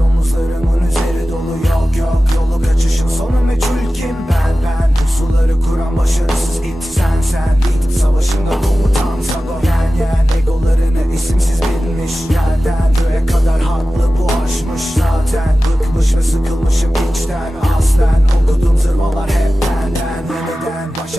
omuzlarımın üzeri dolu. Yok Yolu kaçışın sonu meçhul kim? Ben ben. Pusuları kuran başarı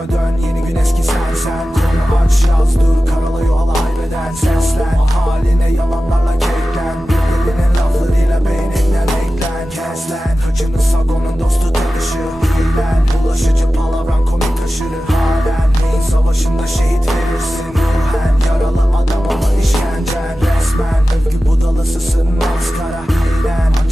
Başa dön yeni gün eski sen sen. Konu aç yaz dur karalıyor hala haybeden Seslen. Haline yalanlarla keklen. Birbirinin laflarıyla beyninden eklen. Keslen hıçını sagonun dostu tanışı Hilen bulaşıcı palavran komik taşırı Halen neyin savaşında şehit verirsin? Ruhen yaralı adam ama işkencen. Resmen övgü budalası sınma.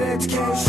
Education.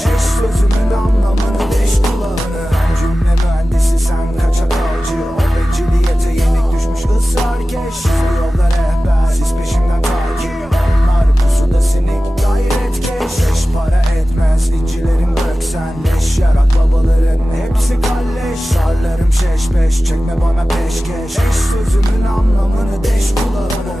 Bırak babalarım hepsi kalleş. Şarlarım şeş beş çekme bana peşkeş. Eş sözümün anlamını deş kulağına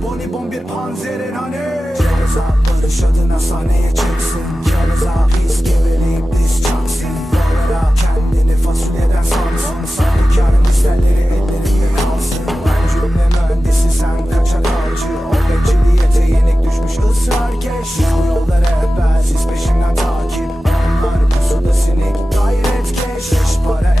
sahneye çıksın. Kârıza his geveleyip diz çaksın Bağlara kendini fasulyeden sansın Sahtekarın isterleri ellerinde kalsın Ben cümle mühendisi sen kaçak avcı O bekçiliğe yenik düşmüş ısrar ısrarkeş Bu yolda rehbersiz peşimden takip. Onlar pusuda sinik gayret keş. Beş para